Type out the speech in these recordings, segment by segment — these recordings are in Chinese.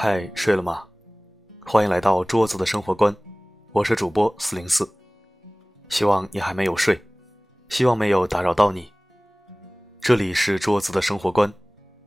嗨，睡了吗？欢迎来到桌子的生活观，我是主播四零四，希望你还没有睡，希望没有打扰到你。这里是桌子的生活观，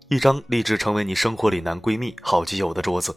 一张立志成为你生活里男闺蜜、好基友的桌子。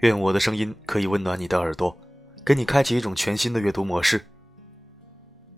愿我的声音可以温暖你的耳朵，给你开启一种全新的阅读模式。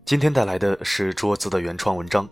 今天带来的是桌子的原创文章，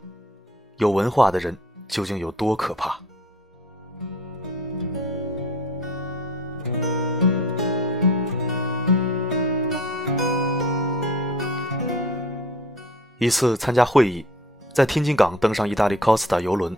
有文化的人究竟有多可怕？一次参加会议，在天津港登上意大利 Costa 游轮，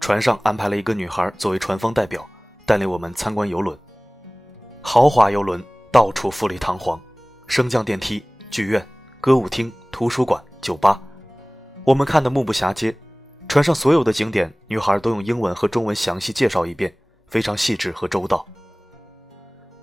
船上安排了一个女孩作为船方代表，带领我们参观游轮。豪华游轮到处富丽堂皇，升降电梯、剧院、歌舞厅、图书馆、酒吧，我们看得目不暇接。船上所有的景点，女孩都用英文和中文详细介绍一遍，非常细致和周到。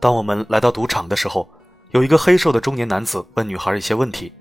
当我们来到赌场的时候，有一个黑瘦的中年男子问女孩一些问题。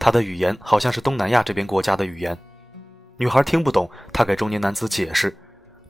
他的语言好像是东南亚这边国家的语言，女孩听不懂，他给中年男子解释，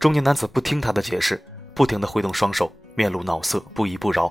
中年男子不听他的解释，不停地挥动双手，面露恼色，不依不饶。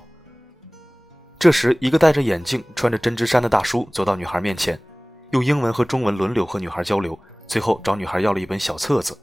这时，一个戴着眼镜、穿着针织衫的大叔走到女孩面前，用英文和中文轮流和女孩交流，最后找女孩要了一本小册子。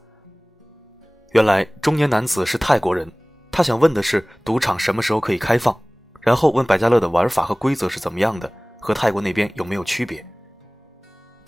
原来，中年男子是泰国人，他想问的是赌场什么时候可以开放，然后问百家乐的玩法和规则是怎么样的，和泰国那边有没有区别。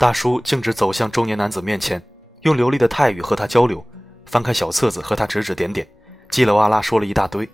大叔径直走向中年男子面前，用流利的泰语和他交流，翻开小册子和他指指点点，叽里哇啦说了一大堆。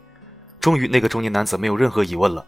终于，那个中年男子没有任何疑问了。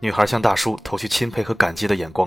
女孩向大叔投去钦佩和感激的眼光。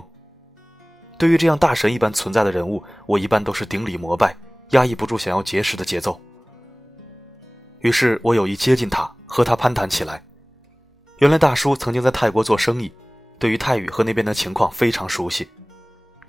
对于这样大神一般存在的人物，我一般都是顶礼膜拜，压抑不住想要结识的节奏。于是我有意接近他，和他攀谈起来。原来大叔曾经在泰国做生意，对于泰语和那边的情况非常熟悉。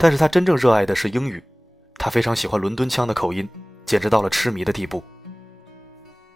但是他真正热爱的是英语，他非常喜欢伦敦腔的口音，简直到了痴迷的地步。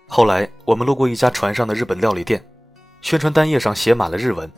后来我们路过一家船上的日本料理店，宣传单页上写满了日文。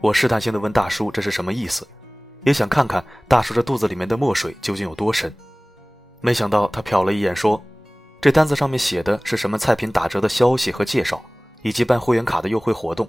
我试探性的问大叔这是什么意思，也想看看大叔这肚子里面的墨水究竟有多深。没想到他瞟了一眼说：“这单子上面写的是什么菜品打折的消息和介绍，以及办会员卡的优惠活动。”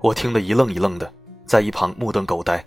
我听得一愣一愣的，在一旁目瞪口呆。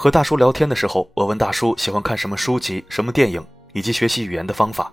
和大叔聊天的时候，我问大叔喜欢看什么书籍、什么电影，以及学习语言的方法。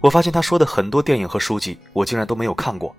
我发现他说的很多电影和书籍，我竟然都没有看过。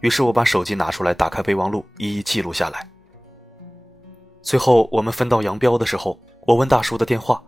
于是我把手机拿出来，打开备忘录，一一记录下来。最后我们分道扬镳的时候，我问大叔的电话，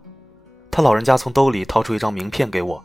他老人家从兜里掏出一张名片给我，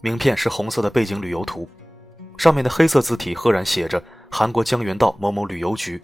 名片是红色的背景旅游图，上面的黑色字体赫然写着“韩国江原道某某旅游局”。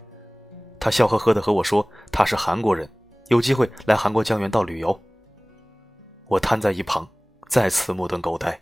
他笑呵呵地和我说他是韩国人。有机会来韩国江原道旅游。我瘫在一旁，再次目瞪口呆。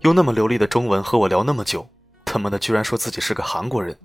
用那么流利的中文和我聊那么久，他妈的居然说自己是个韩国人。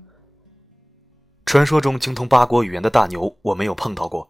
传说中精通八国语言的大牛，我没有碰到过。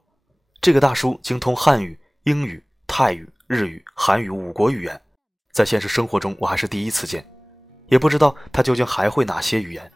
这个大叔精通汉语、英语、泰语、日语、韩语五国语言，在现实生活中我还是第一次见，也不知道他究竟还会哪些语言。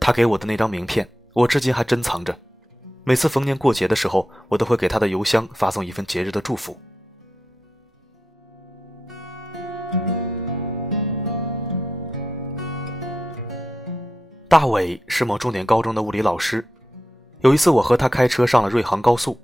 他给我的那张名片，我至今还珍藏着。每次逢年过节的时候，我都会给他的邮箱发送一份节日的祝福。大伟是某重点高中的物理老师。有一次，我和他开车上了瑞杭高速。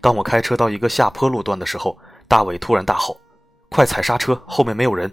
当我开车到一个下坡路段的时候，大伟突然大吼：“快踩刹车，后面没有人！”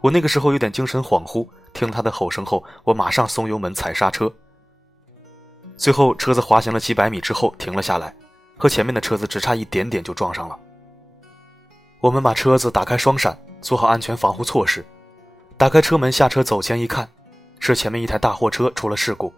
我那个时候有点精神恍惚，听他的吼声后，我马上松油门踩刹车。最后，车子滑行了几百米之后停了下来，和前面的车子只差一点点就撞上了。我们把车子打开双闪，做好安全防护措施，打开车门下车走前一看，是前面一台大货车出了事故。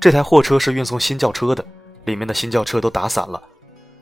这台货车是运送新轿车的，里面的新轿车都打散了，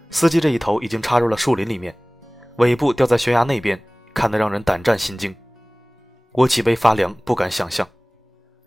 司机这一头已经插入了树林里面，尾部掉在悬崖那边，看得让人胆战心惊。我脊背发凉，不敢想象。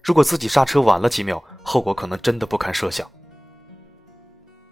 如果自己刹车晚了几秒，后果可能真的不堪设想。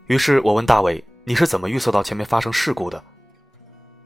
于是我问大伟：“你是怎么预测到前面发生事故的？”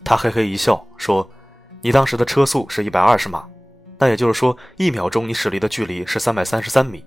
他嘿嘿一笑说：“你当时的车速是一百二十码，那也就是说，一秒钟你驶离的距离是三百三十三米，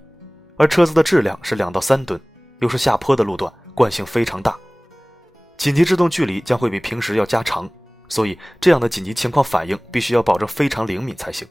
而车子的质量是两到三吨，又是下坡的路段，惯性非常大，紧急制动距离将会比平时要加长，所以这样的紧急情况反应必须要保证非常灵敏才行。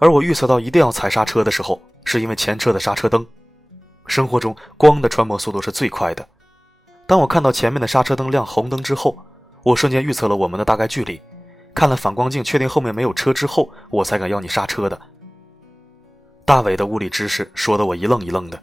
而我预测到一定要踩刹车的时候，是因为前车的刹车灯。生活中，光的传播速度是最快的。当我看到前面的刹车灯亮红灯之后，我瞬间预测了我们的大概距离。看了反光镜，确定后面没有车之后，我才敢要你刹车的。大伟的物理知识说的我一愣一愣的，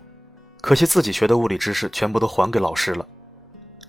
可惜自己学的物理知识全部都还给老师了。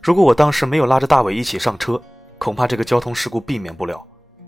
如果我当时没有拉着大伟一起上车，恐怕这个交通事故避免不了。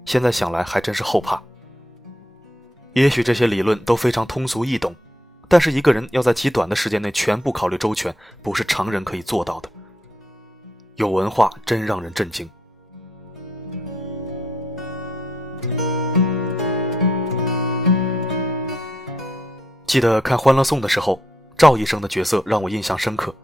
现在想来还真是后怕。也许这些理论都非常通俗易懂，但是一个人要在极短的时间内全部考虑周全，不是常人可以做到的。有文化真让人震惊。记得看《欢乐颂》的时候，赵医生的角色让我印象深刻。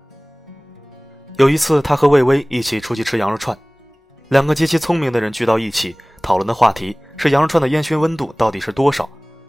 有一次，他和魏巍一起出去吃羊肉串，两个极其聪明的人聚到一起，讨论的话题是羊肉串的烟熏温度到底是多少，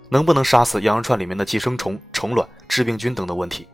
能不能杀死羊肉串里面的寄生虫、虫卵、致病菌等等问题。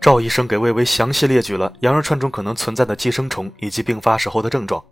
赵医生给魏巍详细列举了羊肉串中可能存在的寄生虫以及并发时候的症状。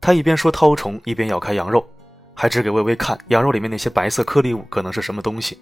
他一边说绦虫，一边咬开羊肉，还指给魏巍看羊肉里面那些白色颗粒物可能是什么东西，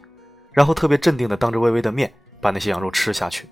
然后特别镇定地当着魏巍的面把那些羊肉吃下去。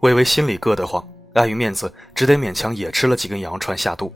微微心里硌得慌，碍于面子，只得勉强也吃了几根羊肉串下肚。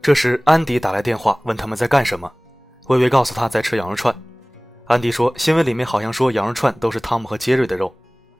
这时，安迪打来电话问他们在干什么，微微告诉他在吃羊肉串。安迪说新闻里面好像说羊肉串都是汤姆和杰瑞的肉。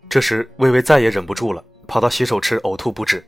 这时，微微再也忍不住了，跑到洗手池呕吐不止。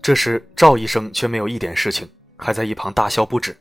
这时，赵医生却没有一点事情，还在一旁大笑不止。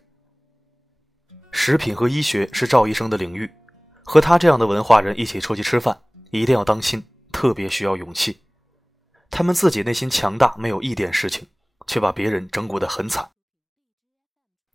食品和医学是赵医生的领域，和他这样的文化人一起出去吃饭，一定要当心。特别需要勇气，他们自己内心强大，没有一点事情，却把别人整蛊得很惨。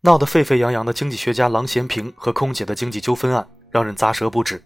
闹得沸沸扬扬的经济学家郎咸平和空姐的经济纠纷案，让人咂舌不止。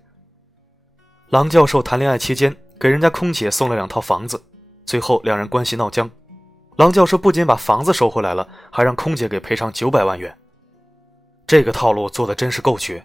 郎教授谈恋爱期间，给人家空姐送了两套房子，最后两人关系闹僵，郎教授不仅把房子收回来了，还让空姐给赔偿九百万元。这个套路做的真是够绝，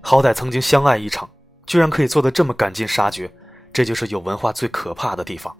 好歹曾经相爱一场，居然可以做得这么赶尽杀绝。这就是有文化最可怕的地方。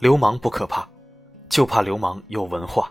流氓不可怕，就怕流氓有文化。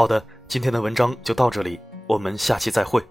好的，今天的文章就到这里，我们下期再会。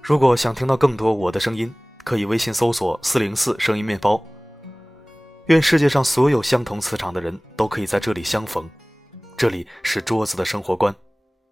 如果想听到更多我的声音，可以微信搜索“四零四声音面包”。愿世界上所有相同磁场的人都可以在这里相逢。这里是桌子的生活观，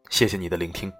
谢谢你的聆听。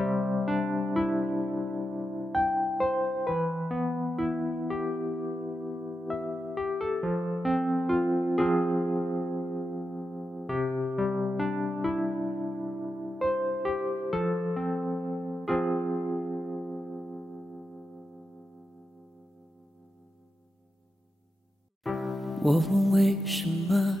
我问为什么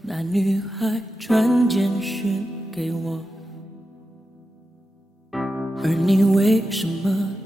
那女孩传简讯给我，而你为什么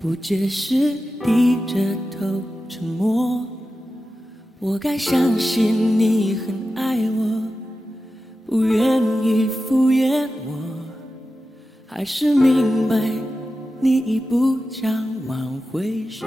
不解释，低着头沉默？我该相信你很爱我，不愿意敷衍我，还是明白你已不想挽回什？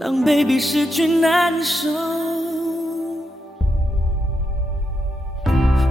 狼狈比失去难受。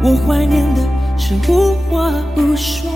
我怀念的是无话不说，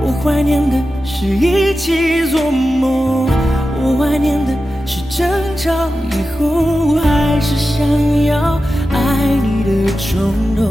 我怀念的是一起做梦，我怀念的是争吵以后还是想要爱你的冲动。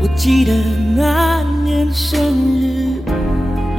我记得那年生日，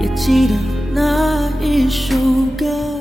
也记得那一首歌，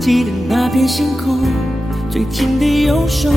记得那。片星空，最紧的右手，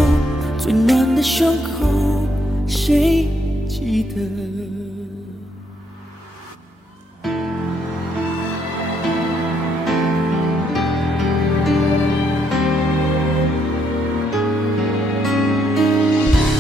最暖的胸口，谁记得？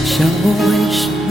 想问为什么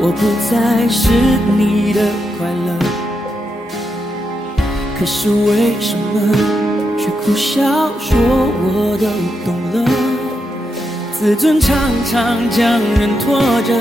我不再是你的快乐？可是为什么却苦笑说我都懂了？自尊常常将人拖着，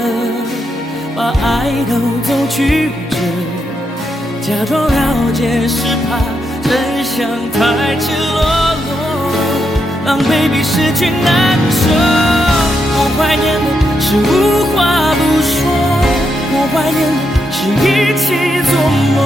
把爱都走曲折，假装了解是怕真相太赤裸裸，让 baby 失去难舍。我怀念的是无话不说，我怀念的是一起做梦，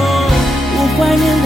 我怀念的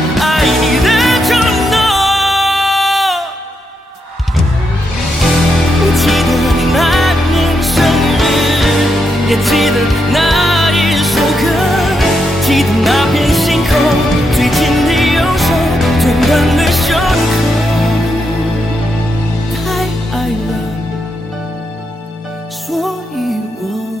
所以我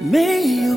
没有